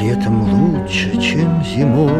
летом лучше, чем зимой.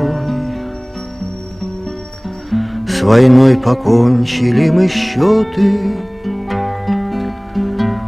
С войной покончили мы счеты,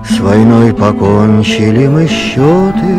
С войной покончили мы счеты,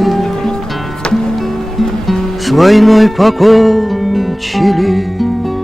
С войной покончили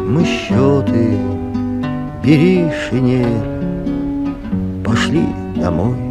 мы счеты. Бери шинель, пошли домой.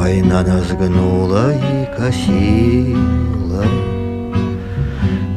Война нас гнула и косила,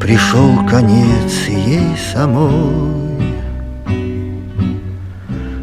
Пришел конец ей самой.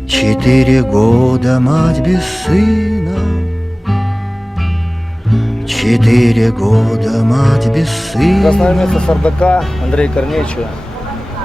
Четыре года мать без сына, Четыре года мать без сына. Красноармейца Сардака Андрей Корнейчу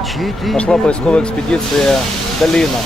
Четыре пошла поисковая экспедиция Долина.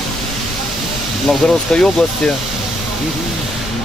В Новгородской области.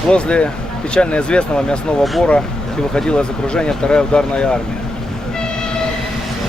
Возле печально известного мясного бора, где выходила из окружения вторая ударная армия.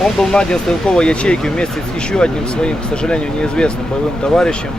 Он был найден в стрелковой ячейке вместе с еще одним своим, к сожалению, неизвестным боевым товарищем.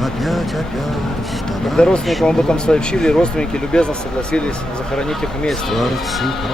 Опять, опять, Когда родственникам об этом сообщили, родственники любезно согласились захоронить их вместе.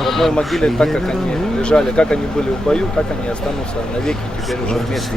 В одной могиле, так как они лежали, как они были в бою, так они и останутся навеки теперь уже вместе.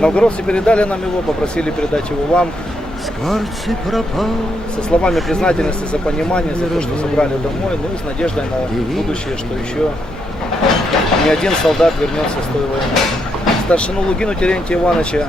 Новгородцы передали нам его, попросили передать его вам со словами признательности за понимание, за то, что забрали домой, ну и с надеждой на будущее, что еще ни один солдат вернется с той войны. Старшину Лугину Терентия Ивановича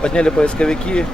подняли поисковики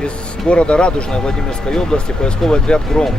из города Радужная Владимирской области, поисковый отряд «Гром».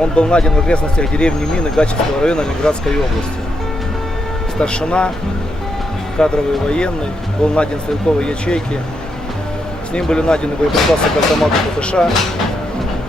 Он был найден в окрестностях деревни Мины Гачевского района Ленинградской области. Старшина, кадровый военный, был найден в стрелковой ячейке. Ним были найдены боеприпасы к автомату ППШ,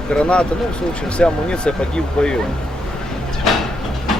гранаты, ну, в общем, вся амуниция погиб в бою.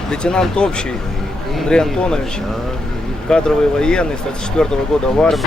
Лейтенант общий Андрей Антонович, кадровый военный, с 34 года в армии,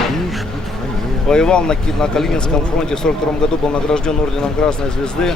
воевал на, на Калининском фронте, в 42 году был награжден орденом Красной Звезды,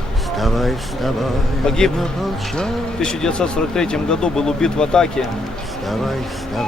Погиб. в 1943 году был убит в атаке,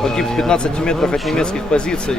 погиб в 15 на метрах от немецких позиций,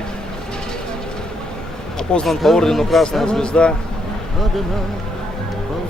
опознан по ордену Красная Звезда,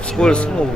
вскользь, ну,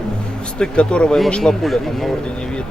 в стык которого и вошла пуля, там на ордене видно.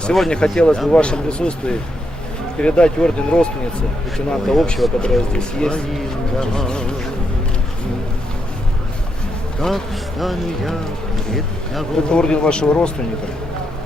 Сегодня хотелось бы в вашем присутствии передать орден родственнице, лейтенанта общего, которая здесь есть. Это орден вашего родственника.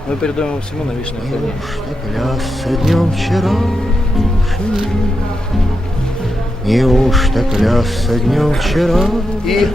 Мы передаем его всему на вечное хранение. Неужто клясться днем днем И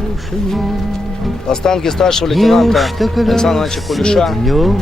останки старшего лейтенанта Александра Ивановича днем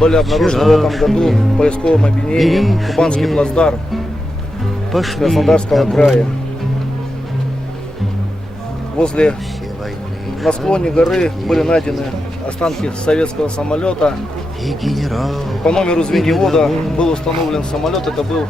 были обнаружены в этом году в поисковом объединении Кубанский плацдарм Краснодарского края. Возле на склоне горы были найдены останки советского самолета. По номеру звеньевода был установлен самолет. Это был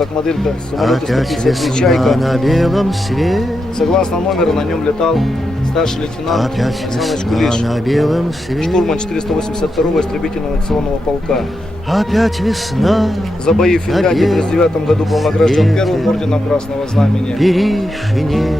Токмадырка самолет Опять Ил-153 весна «Чайка». на белом свете Согласно номеру, на нем летал старший лейтенант Опять Александр Кулиш, на белом свете штурман 482-го истребительного акционного полка. Опять весна За бои в Финляндии в 1939 году был награжден первым орденом Красного Знамени. Бери шинель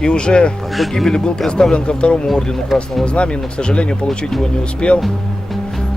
И уже до гибели был представлен ко второму ордену Красного Знамени, но, к сожалению, получить его не успел.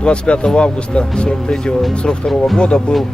25 августа 1942 года был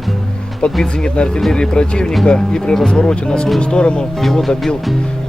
подбит зенитной артиллерией противника и при развороте на свою сторону его добил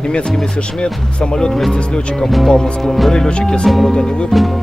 немецкий мессершмитт. Самолет вместе с летчиком упал на склон горы, летчики самолета не выпрыгнул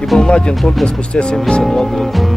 и был найден только спустя 72 года.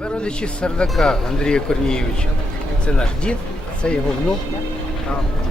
Ми родичі Сардака Андрія Корнієвича. Це наш дід, це його внук.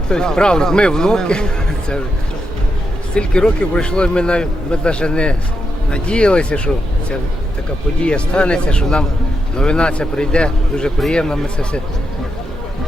Тобто правнук, ми внуки. Це стільки років пройшло, і ми навіть ми навіть не надіялися, що ця така подія станеться, що нам новина ця прийде. Дуже приємно. Ми це все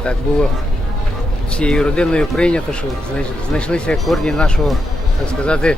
так було всією родиною прийнято, що знайшлися корні нашого, так сказати,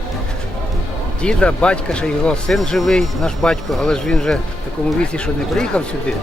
діда, батька, ще його син живий, наш батько, але ж він вже в такому віці, що не приїхав сюди.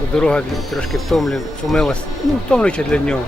бо Дорога трошки втомлю, втомилась, ну, втомлююча для нього.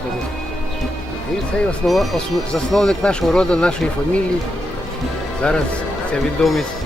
І цей основа, основ, засновник нашого роду, нашої фамілії. Зараз ця відомість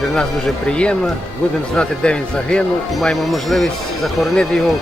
для нас дуже приємна. Будемо знати, де він загинув, і маємо можливість захоронити його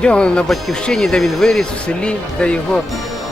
в нього на батьківщині, де він виріс, в селі, де його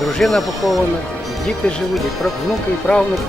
дружина похована, діти живуть, і внуки, і правнуки.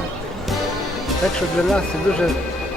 Так що для нас це дуже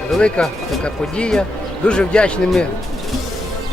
велика така подія. Дуже вдячні ми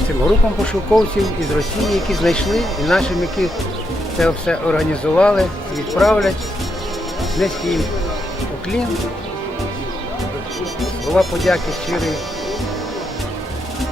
цим групам пошуковців із Росії, які знайшли, і нашим, які це все організували, відправлять. Низький їм уклін. Слова подяки.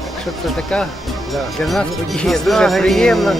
Так що це така да, для нас подія дуже приємна.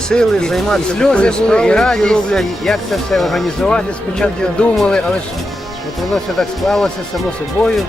Сили І, і займатися сльози такою були, і радість, і як це все організувати. Спочатку думали, але ж от воно все так склалося само собою.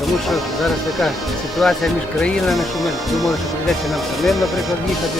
Тому що зараз така ситуація між країнами, що ми думали, що прийдеться нам самим, наприклад, їхати.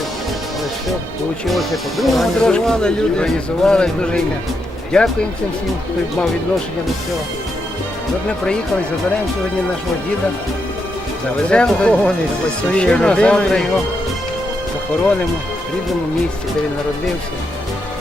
Але що вийшло по-другому трошки. Люди. Організували дуже їм. Дякуємо цим всім, хто мав відношення до цього. От ми приїхали, заберемо сьогодні нашого діда. Завеземо похований до зі своєю батьківщини, а родиною. завтра його захоронимо в рідному місці, де він народився,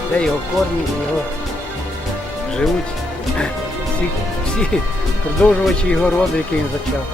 де його корні його живуть всі, всі продовжувачі його роду, який він зачав.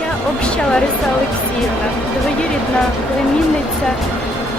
Я обща Лариса Олексіївна, двоюрідна племінниця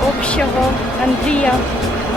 общого Андрія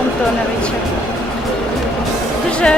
Антоновича. Дуже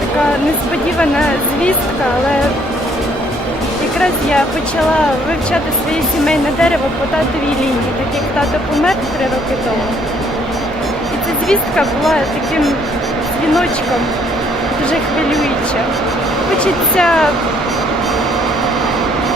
така несподівана звістка, але якраз я почала вивчати своє сімейне дерево по татовій лінії, так як тато помер три роки тому. І ця звістка була таким дзвіночком, дуже хвилююча. Хочеться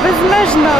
безмежно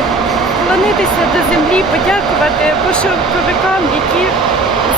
вклонитися до землі, подякувати пошуковикам, які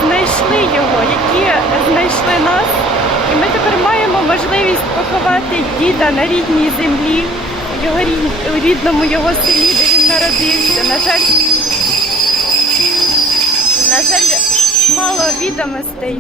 знайшли його, які знайшли нас. І ми тепер маємо можливість поховати діда на рідній землі, в його у рідному його селі, де він народився. На жаль, на жаль, мало відомостей.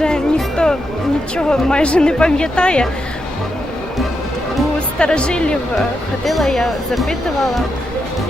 Вже ніхто нічого майже не пам'ятає. У старожилів е, ходила, я запитувала,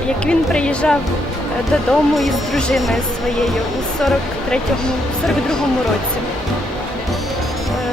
як він приїжджав е, додому із дружиною своєю у 43-му, 42-му році.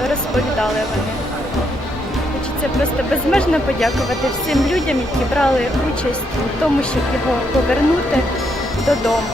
Е, Розповідали вони. Хочеться просто безмежно подякувати всім людям, які брали участь у тому, щоб його повернути додому.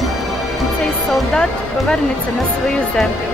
Цей солдат повернеться на свою землю.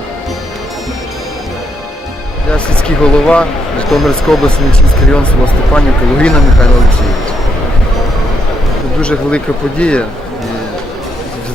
Я сільський голова Житомирської області, Нічинський район, село Степанівка, Лугріна Михайло Олексійович. Це дуже велика подія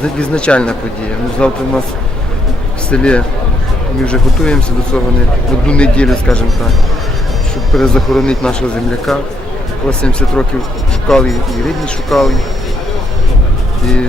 і відзначальна подія. Ну, завтра у нас в селі ми вже готуємося до цього не одну неділю, скажімо так, щоб перезахоронити нашого земляка. По 70 років шукали і рідні шукали. І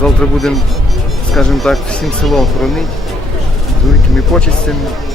завтра будемо, скажімо так, всім селом хоронити з великими почестями.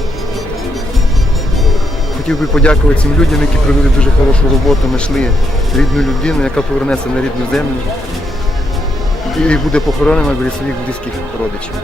Хотів би подякувати цим людям, які провели дуже хорошу роботу, знайшли рідну людину, яка повернеться на рідну землю і буде похоронена біля своїх близьких родичів.